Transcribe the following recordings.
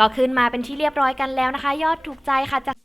ก็ขึ้นมาเป็นที่เรียบร้อยกันแล้วนะคะ ยอดถูกใจค่ะจาก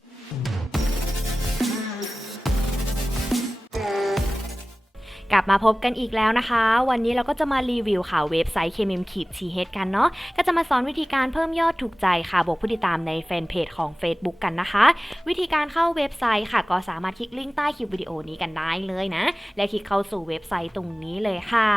กลับมาพบกันอีกแล้วนะคะ วันนี้เราก็จะมารีวิวข่าวเว็บไซต์ KMM ขีด TH กันเนาะก็จะมาสอนวิธีการเพิ่มยอดถูกใจค่ะบวกผู้ติดตามในแฟนเพจของ Facebook กันนะคะ วิธีการเข้าเว็บไซต์ค่ะก็สามารถคลิกลิงก์ใต้คลิปวิดีโอนี้กันได้เลยนะ และคลิกเข้าสู่เว็บไซต์ตรงนี้เลยค่ะ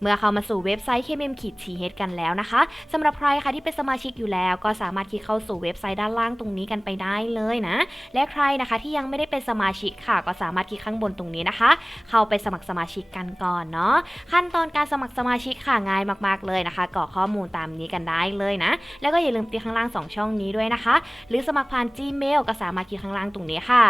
เมื่อเข้ามาสู่เว็บไซต์ KMM ขีด TH กันแล้วนะคะสำหรับใครค่ะที่เป็นสมาชิกอยู่แล้ว ก็สามารถคลิกเข้าสู่เว็บไซต์ด้านล่างตรงนี้กันไปได้เลยนะ และใครนะคะที่ยังไม่ได้เป็นสมาชิกค่ะ ก็สามารถคลิกข้างบนตรงนี้นะคะ เข้าไปสมัครสมาชิกกันก่อนเนาะขั้นตอนการสมัครสมาชิกค่ะง่ายมากๆเลยนะคะกรอกข้อมูลตามนี้กันได้เลยนะ แล้วก็อย่าลืมตีข้างล่าง 2 ช่องนี้ด้วยนะคะ หรือสมัครผ่าน Gmail ก็สามารถคลิกข้างล่างตรงนี้ค่ะ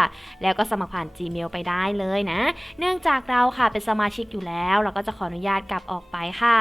แล้วก็สมัครผ่าน Gmail ไปได้เลยนะ เนื่องจากเราค่ะเป็นสมาชิกอยู่แล้ว เราก็จะขออนุญาตกลับออกอกไปค่ะ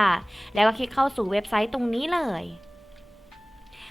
แล้วก็คลิกเข้าสู่เว็บไซต์ตรงนี้เลย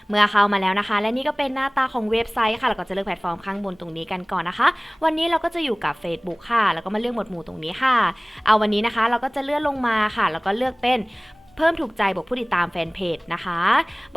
เมื่อเข้ามาแล้วนะคะ และนี่ก็เป็นหน้าตาของเว็บไซต์ค่ะ เราก็จะเลือกแพลตฟอร์มข้างบนตรงนี้กันก่อนนะคะ วันนี้เราก็จะอยู่กับ Facebook ค่ะ แล้วก็มาเลือกหมวดหมู่ตรงนี้ค่ะ เอาวันนี้นะคะ เราก็จะเลื่อนลงมาค่ะ แล้วก็เลือกเป็น เพิ่มถูกใจบวกผู้ติดตามแฟนเพจนะคะ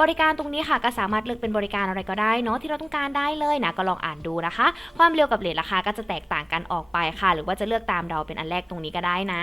บริการตรงนี้ค่ะก็สามารถเลือกเป็นบริการอะไรก็ได้เนาะที่เราต้องการได้เลยนะก็ลองอ่านดูนะคะ ความเร็วกับเลทราคาก็จะแตกต่างกันออกไปค่ะ หรือว่าจะเลือกตามเราเป็นอันแรกตรงนี้ก็ได้นะ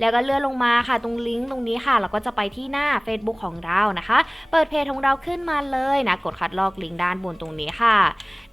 แล้วก็เลื่อนลงมาค่ะ ตรงลิงก์ตรงนี้ค่ะ เราก็จะไปที่หน้า Facebook ของเรานะคะ เปิดเพจของเราขึ้นมาเลยนะกดคัดลอกลิงก์ด้านบนตรงนี้ค่ะ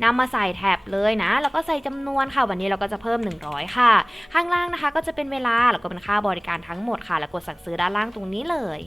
นำมาใส่แท็บเลยนะ แล้วก็ใส่จำนวนค่ะ วันนี้เราก็จะเพิ่ม 100 ค่ะ ข้างล่างนะคะ ก็จะเป็นเวลาแล้วก็เป็นค่าบริการทั้งหมดค่ะ แล้วกดสั่งซื้อด้านล่างตรงนี้เลย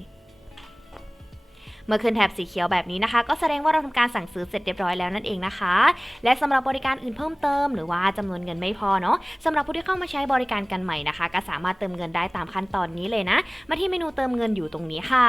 เมื่อขึ้นแถบสีเขียวแบบนี้นะคะ ก็แสดงว่าเราทำการสั่งซื้อเสร็จเรียบร้อยแล้วนั่นเองนะคะ และสำหรับบริการอื่นเพิ่มเติม หรือว่าจำนวนเงินไม่พอเนาะสำหรับผู้ที่เข้ามาใช้บริการกันใหม่นะคะ ก็สามารถเติมเงินได้ตามขั้นตอนนี้เลยนะ มาที่เมนูเติมเงินอยู่ตรงนี้ค่ะ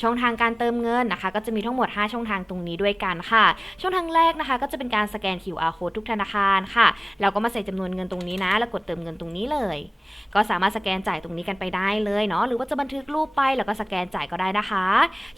ช่องทางการเติมเงินนะคะ ก็จะมีทั้งหมด 5 ช่องทางตรงนี้ด้วยกันค่ะ ช่องทางแรกนะคะ ก็จะเป็นการสแกน QR code ทุกธนาคารค่ะ เราก็มาใส่จำนวนเงินตรงนี้นะ แล้วกดเติมเงินตรงนี้เลย ก็สามารถสแกนจ่ายตรงนี้กันไปได้เลยเนาะหรือว่าจะบันทึกรูปไปแล้วก็สแกนจ่ายก็ได้นะคะ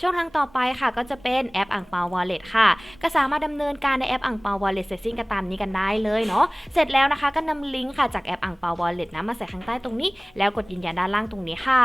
ช่องทางต่อไปไปค่ะ ก็จะเป็นแอปอ่างเปาวอลเล็ตค่ะ ก็สามารถดำเนินการในแอปอ่างเปาวอลเล็ตเสร็จสิ้นกันตามนี้กันได้เลยเนาะเสร็จแล้วนะคะก็นำลิงก์ค่ะจากแอปอ่างเปาวอลเล็ตนะมาใส่ข้างใต้ตรงนี้ แล้วกดยืนยันด้านล่างตรงนี้ค่ะ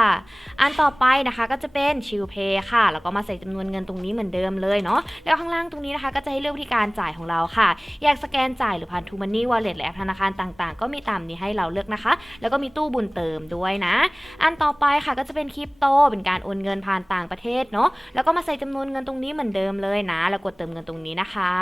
อันต่อไปนะคะก็จะเป็นชิลเพย์ค่ะ แล้วก็มาใส่จำนวนเงินตรงนี้เหมือนเดิมเลยเนาะแล้วข้างล่างตรงนี้นะคะ ก็จะให้เลือกวิธีการจ่ายของเราค่ะ อยากสแกนจ่ายหรือผ่านทูมันนี่วอลเล็ตและแอปธนาคารต่างๆ ก็มีตามนี้ให้เราเลือกนะคะ แล้วก็มีตู้บุญเติมด้วยนะ อันต่อไปค่ะก็จะเป็นคริปโตเป็นการโอนเงินผ่านต่างประเทศเนาะแล้วก็มาใส่จำนวนเงินตรงนี้เหมือนเดิมเลยนะ แล้วกดเติมเงินตรงนี้นะคะ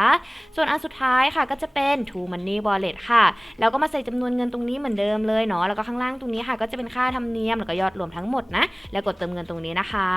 ส่วนอันสุดท้ายค่ะก็จะเป็น True Money Wallet ค่ะ แล้วก็มาใส่จำนวนเงินตรงนี้เหมือนเดิมเลยเนาะ แล้วก็ข้างล่างตรงนี้ค่ะ ก็จะเป็นค่าธรรมเนียมแล้วก็ยอดรวมทั้งหมดนะ แล้วกดเติมเงินตรงนี้นะคะ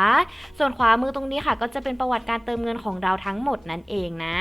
ส่วนขวามือตรงนี้ค่ะ ก็จะเป็นประวัติการเติมเงินของเราทั้งหมดนั่นเองนะ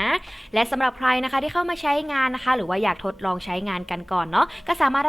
และสำหรับใครนะคะที่เข้ามาใช้งานนะคะ หรือว่าอยากทดลองใช้งานกันก่อนเนาะ ก็สามารถ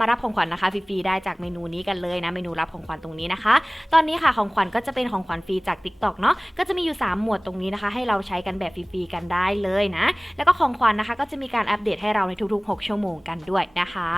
มารับของขวัญนะคะฟรีๆได้จากเมนูนี้กันเลยนะ เมนูรับของขวัญตรงนี้นะคะ ตอนนี้ค่ะของขวัญก็จะเป็นของขวัญฟรีจาก TikTok เนาะ ก็จะมีอยู่ 3 หมวดตรงนี้นะคะ ให้เราใช้กันแบบฟรีๆกันได้เลยนะ แล้วก็ของขวัญนะคะ ก็จะมีการอัปเดตให้เราในทุกๆ 6 ชั่วโมงกันด้วยนะคะ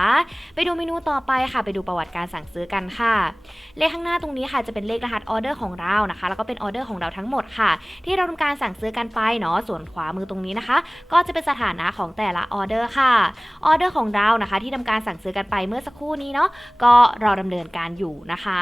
ไปดูเมนูต่อไปค่ะ ไปดูประวัติการสั่งซื้อกันค่ะ เลขข้างหน้าตรงนี้ค่ะจะเป็นเลขรหัสออเดอร์ของเรานะคะ แล้วก็เป็นออเดอร์ของเราทั้งหมดค่ะ ที่เราทำการสั่งซื้อกันไปเนาะส่วนขวามือตรงนี้นะคะ ก็จะเป็นสถานะของแต่ละออเดอร์ค่ะออเดอร์ของเรานะคะ ที่ทำการสั่งซื้อกันไปเมื่อสักครู่นี้เนาะก็เราดำเนินการอยู่นะคะ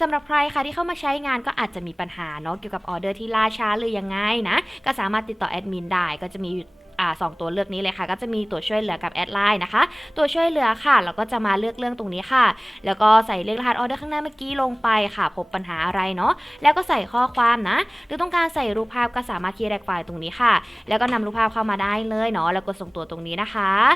สำหรับใครค่ะที่เข้ามาใช้งานก็อาจจะมีปัญหาเนาะเกี่ยวกับออเดอร์ที่ล่าช้าหรือยังไงนะ ก็สามารถติดต่อแอดมินได้ก็จะมี อ่าสองตัวเลือกนี้เลยค่ะ ก็จะมีตัวช่วยเหลือกับแอดไลน์นะคะ ตัวช่วยเหลือค่ะเราก็จะมาเลือกเรื่องตรงนี้ค่ะ แล้วก็ใส่เลขรหัสออเดอร์ข้างหน้าเมื่อกี้ลงไปค่ะ พบปัญหาอะไรเนาะแล้วก็ใส่ข้อความนะ หรือต้องการใส่รูปภาพก็สามารถคีย์แรกไฟล์ตรงนี้ค่ะ แล้วก็นำรูปภาพเข้ามาได้เลยเนาะแล้วกดส่งตัวตรงนี้นะคะ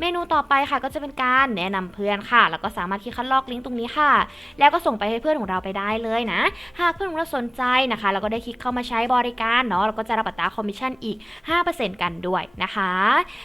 เมนูต่อไปค่ะก็จะเป็นการแนะนำเพื่อนค่ะ แล้วก็สามารถคลิกคัดลอกลิงก์ตรงนี้ค่ะ แล้วก็ส่งไปให้เพื่อนของเราไปได้เลยนะ หากเพื่อนของเราสนใจนะคะเราก็ได้คลิกเข้ามาใช้บริการเนาะเราก็จะรับอัตราคอมมิชชั่นอีก 5%กันด้วยนะคะ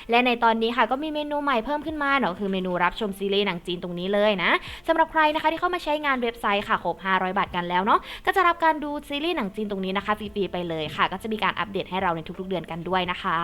และในตอนนี้ค่ะก็มีเมนูใหม่เพิ่มขึ้นมาเนาะคือเมนูรับชมซีรีส์หนังจีนตรงนี้เลยนะสำหรับใครนะคะที่เข้ามาใช้งานเว็บไซต์ค่ะครบ500 บาทกันแล้วเนาะก็จะรับการดูซีรีส์หนังจีนตรงนี้นะคะฟรีๆไปเลยค่ะ ก็จะมีการอัปเดตให้เราในทุกๆเดือนกันด้วยนะคะ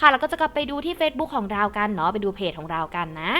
ค่ะแล้วก็จะกลับไปดูที่ Facebook ของเรากันเนาะไปดูเพจของเรากันนะ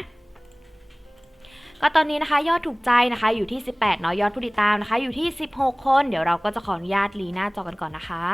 ก็ตอนนี้นะคะยอดถูกใจนะคะอยู่ที่ 18เนาะยอดผู้ติดตามนะคะ อยู่ที่ 16 คน เดี๋ยวเราก็จะขออนุญาตรีหน้าจอกันก่อนนะคะ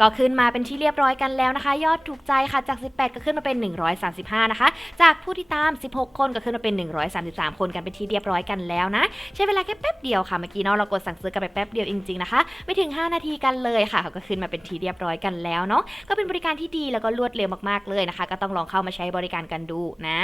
ก็ขึ้นมาเป็นที่เรียบร้อยกันแล้วนะคะ ยอดถูกใจค่ะจาก 18 ก็ขึ้นมาเป็น 135 นะคะ จากผู้ที่ตาม 16 คนก็ขึ้นมาเป็น 133 คนกันเป็นที่เรียบร้อยกันแล้วนะ ใช้เวลาแค่แป๊บเดียวค่ะเมื่อกี้เนาะเรากดสั่งซื้อกันไปแป๊บเดียวจริงๆนะคะ ไม่ถึง 5 นาทีกันเลยค่ะเขาก็ขึ้นมาเป็นที่เรียบร้อยกันแล้วเนาะก็เป็นบริการที่ดีแล้วก็รวดเร็วมากๆเลยนะคะ ก็ต้องลองเข้ามาใช้บริการกันดูนะ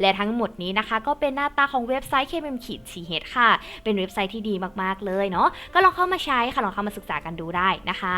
และทั้งหมดนี้นะคะ ก็เป็นหน้าตาของเว็บไซต์ KMM ขีด CH ค่ะ เป็นเว็บไซต์ที่ดีมากๆเลยเนาะก็ลองเข้ามาใช้ค่ะลองเข้ามาศึกษากันดูได้นะคะ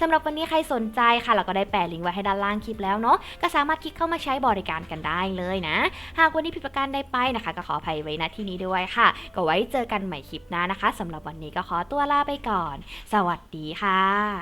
สำหรับวันนี้ีใครสนใจค่ะเราก็ได้แปะลิงก์ไว้ให้ด้านล่างคลิปแล้วเนาะก็สามารถคลิกเข้ามาใช้บริการกันได้เลยนะ หากวันนี้ผิดประการใดไปนะคะ ก็ขออภัยไว้ณที่นี้ด้วยค่ะ ก็ไว้เจอกันใหม่คลิปหน้านะคะสำหรับวันนี้ก็ขอตัวลาไปก่อน สวัสดีค่ะ